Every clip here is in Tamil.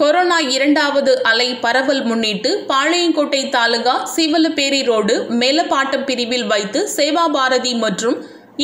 கொரோனா இரண்டாவது அலை பரவல் முன்னிட்டு பாளையங்கோட்டை தாலுகா சிவலப்பேரி ரோடு மேலப்பாட்டம் பிரிவில் வைத்து சேவா பாரதி மற்றும்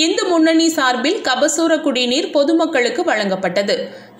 இந்து முன்னணி சார்பில் கபசூர குடிநீர் பொதுமக்களுக்கு வழங்கப்பட்டது.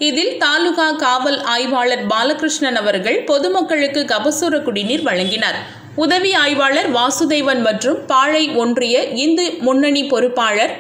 இதில் தாலுகா காவல் ஆய்வாளர் பாலகிருஷ்ணன் அவர்கள் பொதுமக்களுக்கு கபசூர குடிநீர் வழங்கினார். உதவி ஆய்வாளர் வாசுதேவன் மற்றும் பாளை ஒன்றிய இந்து முன்னணி பொறுப்பாளர்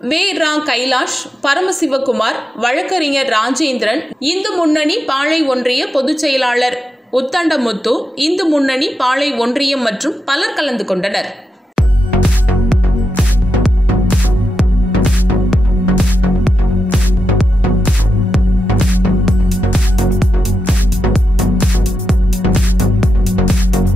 வே ரா கைலாஷ் பரமசிவகுமார் வழக்கறிஞர் ராஜேந்திரன் இந்து முன்னணி பாளை ஒன்றிய பொதுச் செயலாளர் உத்தண்டமுத்து இந்து முன்னணி பாளை ஒன்றியம் மற்றும் பலர் கலந்து கொண்டனர்.